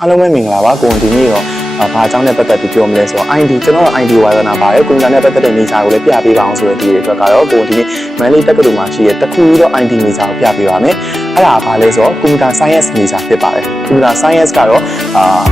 အားလုံးပဲမင်္ဂလာပါကိုဝန်ဒီနေ့တော့အာဘာအကြောင်းနဲ့ပတ်သက်ပြီးပြောမလဲဆိုတော့ ID ကျွန်တော်တို့ ID ဝါသနာပါတယ်ကွန်ပျူတာနဲ့ပတ်သက်တဲ့နေစာကိုလည်းပြပေးပါအောင်ဆိုတဲ့ဒီတွေအတွက်ကတော့ကိုဝန်ဒီနေ့မန်လေးတက္ကသိုလ်မှာရှိတဲ့တစ်ခုပြီးတော့ ID နေစာကိုပြပေးပါမယ်အဲ့ဒါဘာလဲဆိုတော့ကွန်ပျူတာ science နေစာဖြစ်ပါတယ်ကွန်ပျူတာ science ကတော့အာ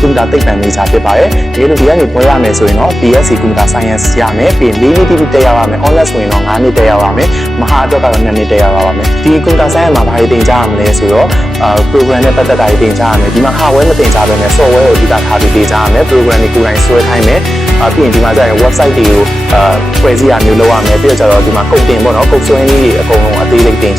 ကွန်ပျူတာသိပ္ပံနေစာဖြစ်ပါတယ်ဒီလိုဒီကနေပွဲရမယ်ဆိုရင်တော့ BSc ကွန်ပျူတာ science ရမယ်ပြီးရင်၄နှစ်တိတိတက်ရပါမယ် online ဆိုရင်တော့၅နှစ်တက်ရပါမယ်မဟာအတွက်ကတော့2နှစ်တက်ရပါပါမယ်ဒီကွန်ပျူတာ science မှာဘာတွေသင်ကြားရမလဲဆိုတော့အာ program နဲ့ပတ်သက်တာတွေသင်ကြားရမယ်ဒီမှာ hardware မသင်ကြားဘဲနဲ့ software ကိုအဓိကထားပြီးသင်ကြားရမယ် program တွေကိုယ်တိုင်ဆွဲခိုင်းမယ်အာပြီးရင်ဒီမှာကျရင် website တွေကိုအာဖွဲ့စည်းရမျိုးလုပ်ရမယ်ပြီးတော့ကျတော့ဒီမှာ code တင်ပေါ့နော် code ဆွဲနည်းတွေအကုန်လုံးအသေးလေးသင်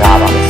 ကြားရပါမယ်ခင်ဗျာ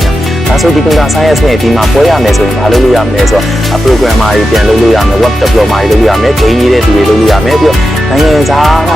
ဒါဆိုဒီ computer science နဲ့ဒီမှာပွဲရမယ်ဆိုရင်ဘာလုပ်လို့ရမလဲဆိုတော့ programmer တွေပြန်လုပ်လို့ရမယ် web developer တွေလုပ်လို့ရမယ် game ရေးတဲ့သူတွေလုပ်လို့ရမယ်ပြီးတော့နိုင်ငံခြားက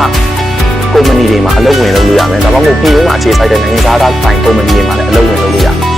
ကုမ္ပဏီတွေမှာအလုပ်ဝင်လုပ်လို့ရမယ်ဒါမှမဟုတ်ပြည်တွင်းမှာအခြေစိုက်တဲ့နိုင်ငံခြားသားပိုင်းကုမ္ပဏီတွေမှာလည်းအလုပ်ဝင်လုပ်လို့ရမယ်ဒါတော့ဒီ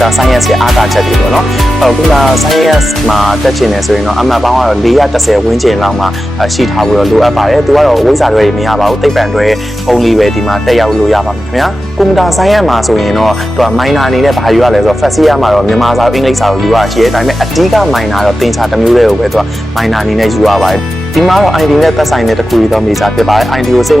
computer science ရဲ့အားသာချက်တွေပေါ့နော်အဲတော့ computer science မှာတက်ချင်တယ်ဆိုရင်တော့အမှတ်ပေါင်းကတော့430ဝန်းကျင်လောက်မှရှိထားဖို့တော့လိုအပ်ပါတယ်သူကတော့ဝိဇ္ဇာတွေမရပါဘူးသိပ္ပံတွေ only ပဲဒီမှာတက်ရောက်လို့ရပါမယ်ခင်ဗျာ computer science မှာဆိုရင်တော့သူက minor အနေနဲ့ဘာယူရလဲဆိုတော့ first year မှာတော့မြန်မာစာအင်္ဂလိပ်စာကိုယူရရှိရဲဒါပေမဲ့အဓိက minor တော့သင်္ချာတစ်မျိုးတည်းကိုပဲသူက minor အနေနဲ့ယူရပါတယ် ဒီမှာတော့ ID နဲ့သက်ဆိုင်တဲ့တစ်ခုပြီးတော့မေဂျာဖြစ်ပါတယ် ID ကိုစိတ်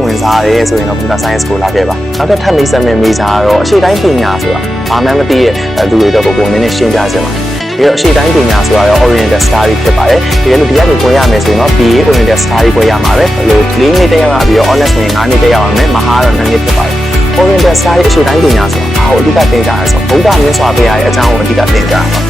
ဝင်စားရတယ်ဆိုရင်တော့ computer science ကိုလာခဲ့ပါနောက်တစ်ထပ်မိတ်ဆက်မဲ့မေဂျာကတော့အရှိတိုင်းပညာဆိုတာဘာမှမသိတဲ့လူတွေတော့ပုံပုံနည်းနည်းရှင်းပြချင်ပါတယ်ဒီတော့အရှိတိုင်းပညာဆိုတာရော oriental study ဖြစ်ပါတယ်ဒီလိုဒီကနေကိုရမယ်ဆိုရင်တော့ BA oriental study ကိုရမှာပဲဘယ်လို၄နှစ်တက်ရမှာပြီးတော့ honors နဲ့၅နှစ်တက်ရမှာမယ်မဟာတော့2နှစ်ဖြစ်ပါတယ် oriental study အရှိတိုင်းပညာဆိုတာဘာကိုအဓိကသင်ကြားရလဲဆိုတော့ဗုဒ္ဓမြတ်စွာဘုရားရဲ့အကြောင်းကိုအဓိကသင်ကြားရမှာမြတ်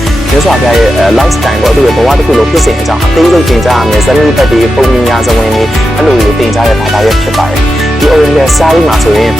စွာဘုရားရဲ့ lifestyle ပေါ့သူ့ရဲ့ဘဝတစ်ခုလုံးဖြစ်စဉ်အကြောင်းအသေးစိတ်သင်ကြားရမယ်ဇနီးဘက်တွေပုံပညာဇဝင်တွေအဲ့လိုတွေသင်ကြားရတာဒါရဲ့ဖြစ်ပါတယ်ဒီ oriental study မှာဆိုရင်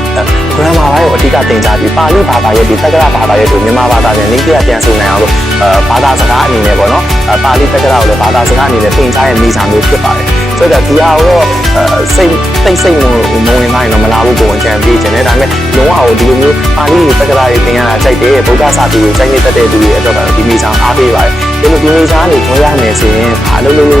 grammar ဘိုင်းကိုအဓိကသင်ကြားပြီးပါဠိဘာသာရဲ့ဒီတက္ကရာဘာသာရဲ့ကိုမြန်မာဘာသာနဲ့လိမ့်ပြပြန်ဆိုနိုင်အောင်လို့အဲဘာသာစကားအနေနဲ့ပေါ့နော်အဲပါဠိတက္ကရာကိုလည်းဘာသာစကားအနေနဲ့သင်ကြားရဲ့မိစာမျိုးဖြစ်ပါတယ်ဆိုတော့ဒီဟာကိုတော့အဲစိတ်သိစိတ်မမဝင်နိုင်တော့မလာဘူးပုံကြံပြီးခြင်းနဲ့ဒါပေမဲ့ လုံးဝဒီလိုမျိုးပါဠိတက္ကရာတွေသင်ရတာကြိုက်တယ်ဗုဒ္ဓစာပေကိုကြိုက်နေတတ်တဲ့သူတွေအတွက်ကတော့ဒီမိစာအားပေးပါတယ်ဒီလိုဒီမိစာကနေခေါ်ရမယ်ဆိုရင်ဘာလုပ်လို့လို့ရမလဲ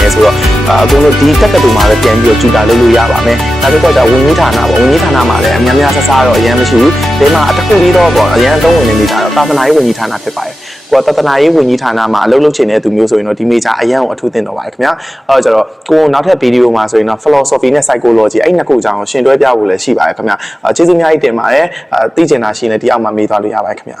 ဆိုတော့အကုန်လုံးဒီတက္ကသိုလ်မှာပဲပြန်ပြီးတော့ကျူတာလုပ်လို့ရပါမယ်နောက်တစ်ခါကျဝင်ကြီးဌာနပေါ့ဝင်ကြီးဌာနမှာလည်းအများများဆဆတော့အရင်မရှိဘူးဒီမှာအတစ်ခုလေးတော့ပေါ့အရင်သုံးဝင်နေမိတာတော့သာသနာရေးဝင်ကြီးဌာနဖြစ်ပါတယ်ကိုကသာသနာရေးဝင်ကြီးဌာနမှာအလုပ်လုပ်ချင်တဲ့သူမျိုးဆိုရင်တော့ဒီမေဂျာအရင်ကိုအထူးသင်တော့ပါတယ်ခင်ဗျာအဲတော့ကျတော့ကိုနောက်ထပ်ဗီဒီယိုမှာဆိုရင်တော့ philosophy နဲ့ psychology အဲ့နှစ်ခုအကြောင်းကိုရှင်းတွဲပြဖို့လည်းရှိပါတယ်ခင်ဗျာကျေးဇူးအများကြီးတင်ပါတယ်အဲသိချင်တာရှိရင်လည်းဒီအောက်မှာမေးသွားလို့ရပါတယ်ခင်ဗျာ